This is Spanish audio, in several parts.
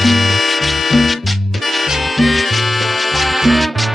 Thank you.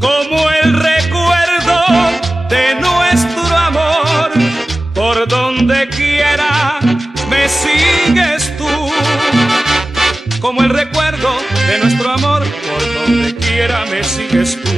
como el recuerdo de nuestro amor. Por donde quiera me sigues tú, como el recuerdo de nuestro amor. Por donde quiera me sigues tú.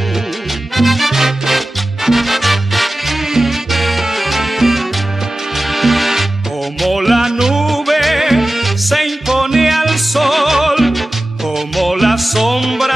Como la nube se impone al sol, como la sombra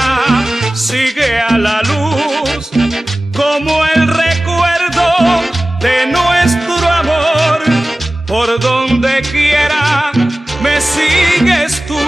el recuerdo de nuestro amor. Por donde quiera me sigues tú.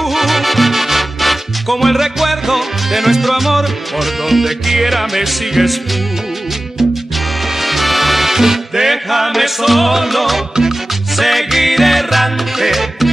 Como el recuerdo de nuestro amor, por donde quiera me sigues tú. Déjame solo seguir errante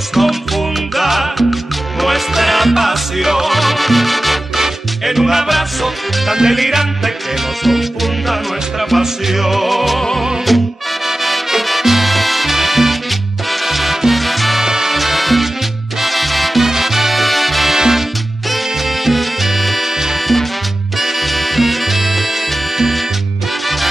nos confunda nuestra pasión. En un abrazo tan delirante que nos confunda nuestra pasión.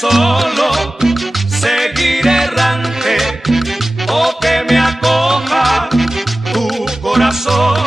solo, seguir errante, o que me acoja tu corazón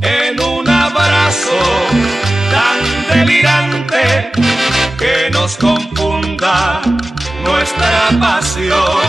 en un abrazo tan delirante que nos confunda nuestra pasión.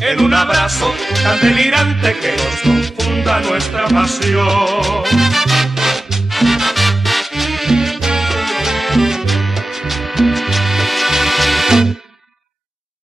En un abrazo tan delirante que nos confunda nuestra pasión.